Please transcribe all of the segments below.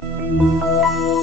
Thank you.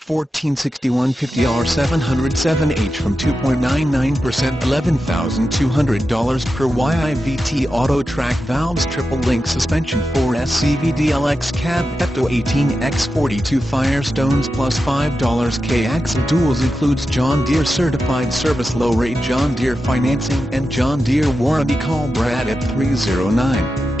1461 50R 707H from 2.99% $11,200 per YIVT AutoTrak Valves Triple Link Suspension 4S CVDLX Cab Pepto 18X42 Firestones plus $5 K-Axle Duals includes John Deere Certified Service Low Rate John Deere Financing and John Deere Warranty. Call Brad at 309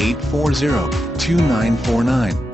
840 2949